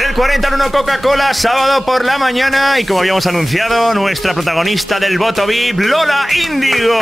Del 41 Coca-Cola, sábado por la mañana y como habíamos anunciado, nuestra protagonista del voto VIP, Lola Índigo.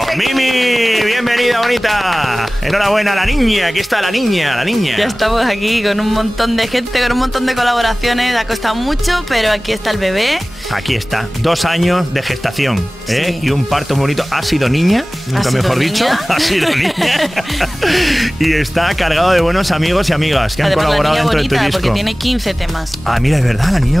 Mimi, bienvenida, bonita. Enhorabuena, la niña, aquí está la niña, la niña. Ya estamos aquí con un montón de gente, con un montón de colaboraciones, ha costado mucho, pero aquí está el bebé. Aquí está, dos años de gestación ¿eh? Sí. y un parto bonito. ¿Ha sido niña? Nunca mejor niña. dicho. Ha sido niña. y está cargado de buenos amigos y amigas que han Además, colaborado dentro bonita, de tu porque disco. tiene 15 temas. Ah, mira, es verdad, la niña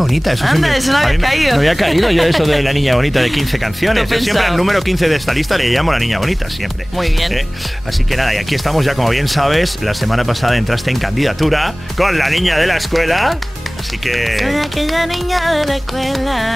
bonita. Eso Anda, siempre- eso no había caído. No había caído yo eso de la niña bonita de 15 canciones. Yo siempre al número 15 de esta lista le llamo la niña bonita, siempre. Muy bien. ¿Eh? Así que nada, y aquí estamos ya, como bien sabes, la semana pasada entraste en candidatura con la niña de la escuela. Así Soy que aquella niña de la escuela.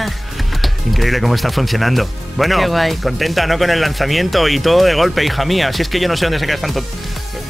Increíble cómo está funcionando. Bueno, contenta, ¿no? Con el lanzamiento y todo de golpe, hija mía. Si es que yo no sé dónde sacas tanto,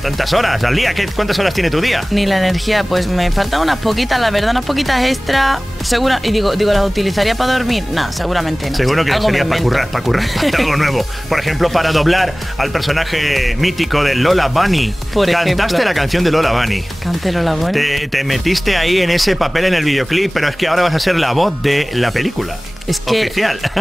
tantas horas al día. ¿Qué, ¿Cuántas horas tiene tu día? Ni la energía, pues me faltan unas poquitas, la verdad, unas poquitas extra. Segura, y digo, digo, ¿las utilizaría para dormir? No, seguramente no. Seguro que Algo sería para currar, para currar, para algo nuevo. Por ejemplo, para doblar al personaje mítico de Lola Bunny. Por Cantaste ejemplo. la canción de Lola Bunny. Cántelo la buena. Te, te metiste ahí en ese papel en el videoclip, pero es que ahora vas a ser la voz de la película. Es que- Oficial.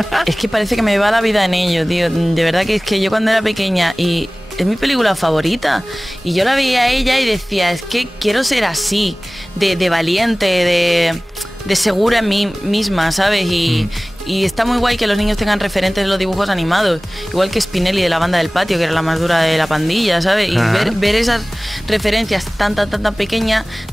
Es que parece que me va la vida en ello, tío. De verdad que es que yo cuando era pequeña y es mi película favorita y yo la veía a ella y decía, es que quiero ser así, de, de valiente, de, de segura en mí misma, ¿sabes? Y, y está muy guay que los niños tengan referentes en los dibujos animados, igual que Spinelli de la banda del patio, que era la más dura de la pandilla, ¿sabes? Y ver, ver esas referencias tan, tan, tan, tan pequeñas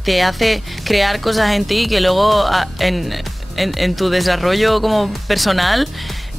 te hace crear cosas en ti que luego a- en, en- en tu desarrollo como personal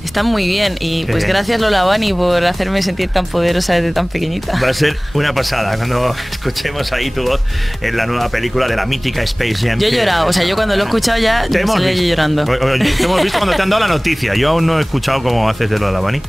están muy bien. Y pues gracias Lola Bunny por hacerme sentir tan poderosa desde tan pequeñita. Va a ser una pasada cuando escuchemos ahí tu voz en la nueva película de la mítica Space Jam. Yo he llorado, o sea, yo cuando lo he escuchado ya Te hemos visto. llorando. Te hemos visto cuando te han dado la noticia. Yo aún no he escuchado cómo haces de lo de la Bunny,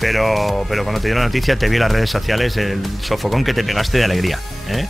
pero, pero cuando te dio la noticia te vi en las redes sociales el sofocón que te pegaste de alegría. ¿eh?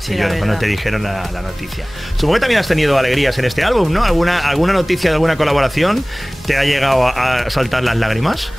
Sí, yo, cuando te dijeron la, la noticia. Supongo que también has tenido alegrías en este álbum, ¿no? ¿Alguna, alguna noticia de alguna colaboración te ha llegado a, a saltar las lágrimas?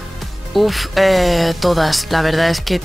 Uf, eh, todas. La verdad es que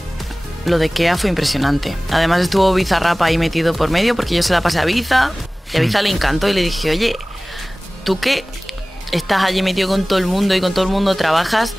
lo de Kea fue impresionante. Además estuvo Bizarrap ahí metido por medio porque yo se la pasé a Biza y a Biza le encantó y le dije, oye, tú que estás allí metido con todo el mundo y con todo el mundo trabajas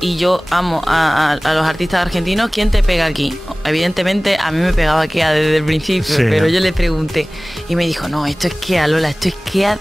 y yo amo a, a- a los artistas argentinos, ¿quién te pega aquí? Evidentemente a mí me pegaba Kea desde el principio, Sí, pero yo le pregunté y me dijo, no, esto es Kea, Lola, esto es Kea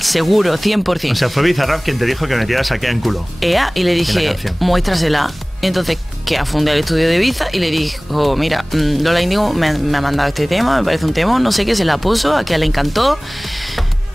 seguro, 100%. O sea, fue Bizarrap quien te dijo que metieras a Kea en culo. Ea y le dije, muéstrasela. Entonces, que fundé el estudio de Ibiza y le dijo, mira, mm, Lola Indigo me, me ha mandado este tema, me parece un tema, no sé qué, se la puso, a que le encantó,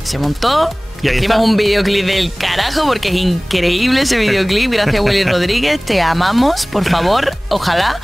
se montó. Y ahí Hicimos está. un videoclip del carajo porque es increíble ese videoclip. Gracias Willy Rodríguez, te amamos, por favor. Ojalá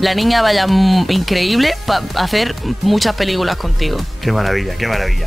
la niña vaya increíble para hacer muchas películas contigo. Qué maravilla, qué maravilla.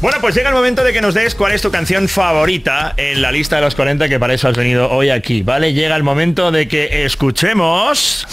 Bueno, pues llega el momento de que nos des cuál es tu canción favorita en la lista de los 40 que para eso has venido hoy aquí, ¿vale? Llega el momento de que escuchemos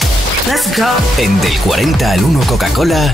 En Del 40 al 1 Coca-Cola,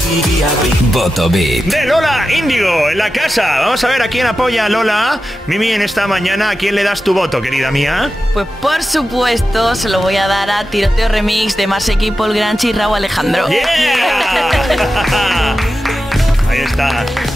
Voto VIP. de Lola Índigo en la casa. Vamos a ver a quién apoya a Lola. Mimi, en esta mañana, ¿a quién le das tu voto, querida mía? Pues por supuesto se lo voy a dar a Tiroteo Remix de Mars Equipo, Paul Granchi y Raúl Alejandro. ¡Yeah!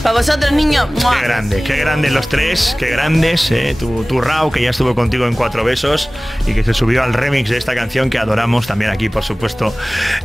Para vosotros, niños. ¡mua! Qué grande, qué grandes los tres, qué grandes. eh, Tu, tu Rao, que ya estuvo contigo en Cuatro Besos y que se subió al remix de esta canción que adoramos también aquí, por supuesto,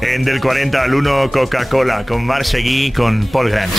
en Del 40 al 1 Coca-Cola, con Marsegui, con Paul Grant.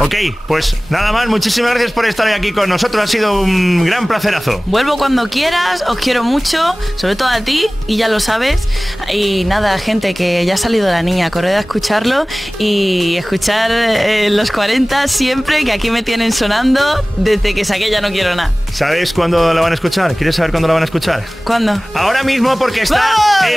Ok, pues nada más, muchísimas gracias por estar aquí con nosotros, ha sido un gran placerazo. Vuelvo cuando quieras, os quiero mucho, sobre todo a ti, y ya lo sabes. Y nada, gente, que ya ha salido la niña, corred a escucharlo y escuchar eh, los 40 siempre, que aquí me tienen sonando desde que saqué Ya No Quiero Nada. ¿Sabes cuándo la van a escuchar? ¿Quieres saber cuándo la van a escuchar? ¿Cuándo? Ahora mismo porque está ¡Vamos!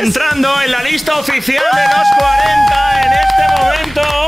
entrando en la lista oficial de los 40 en este momento.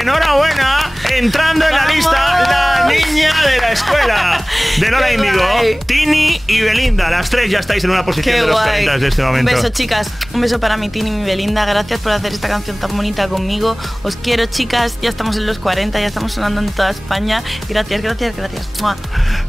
Enhorabuena, entrando en la ¡Vamos! lista la niña de la escuela de Lola ¡Qué Índigo! Tini y Belinda. Las tres ya estáis en una posición Qué de los guay. 40 de este momento. Un beso, chicas. Un beso para mi Tini y mi Belinda. Gracias por hacer esta canción tan bonita conmigo. Os quiero, chicas. Ya estamos en los 40, ya estamos sonando en toda España. Gracias, gracias, gracias.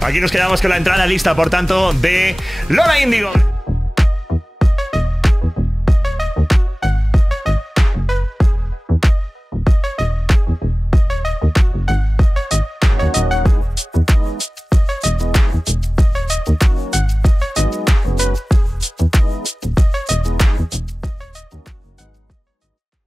Aquí nos quedamos con la entrada lista, por tanto, de Lola Índigo.